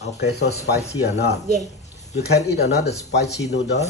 Okay, so spicy or not? Yeah. You can eat another spicy noodle.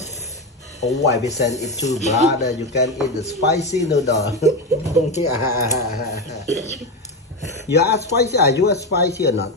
Oh, I will send it to brother. You can eat the spicy noodle. you are spicy. Are you a spicy or not?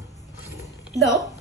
No.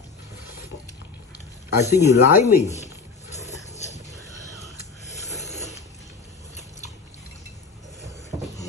I think you like me.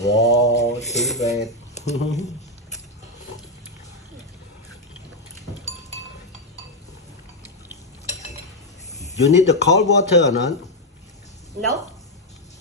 Wow, too bad. you need the cold water or not? No.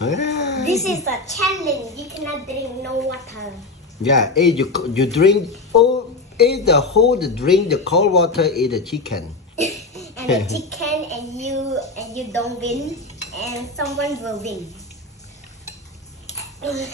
Ah. This is a challenge. You cannot drink no water. Yeah, eh, you you drink oh, eh, the whole drink the cold water is the chicken. and the chicken and you and you don't win and someone will win.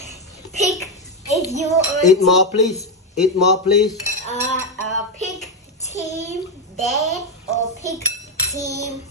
Pick if you are Eat more, please. Eat more, please. uh, uh pick team dad or pick team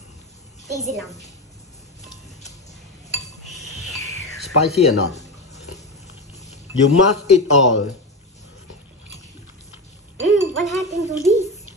Zilong. Spicy or not? You must eat all. Mm, what happened to this?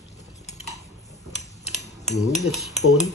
Mm, the spoon.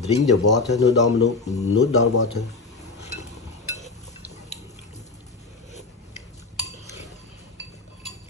Drink the water, noodle, no- noodle water.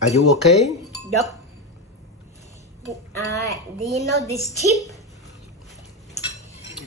Are you okay? Yup. Uh, do you know this chip?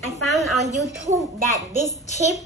I found on YouTube that this chip,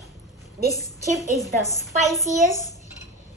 this chip is the spiciest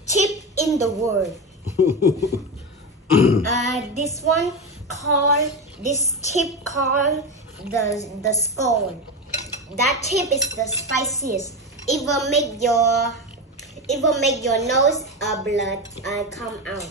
chip in the world. uh, this one called, this chip called the the skull. That chip is the spiciest. It will make your, it will make your nose uh, blood uh, come out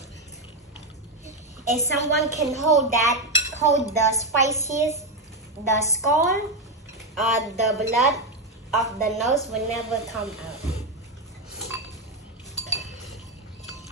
if someone can hold that, hold the spiciest, the skull, uh, the blood of the nose will never come out.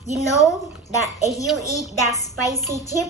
You know that if you eat that spicy chip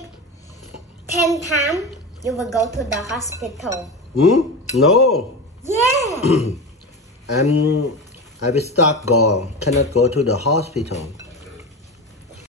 10 times, you will go to the hospital. Hmm? No. Yeah. I'm, I will start go. Cannot go to the hospital.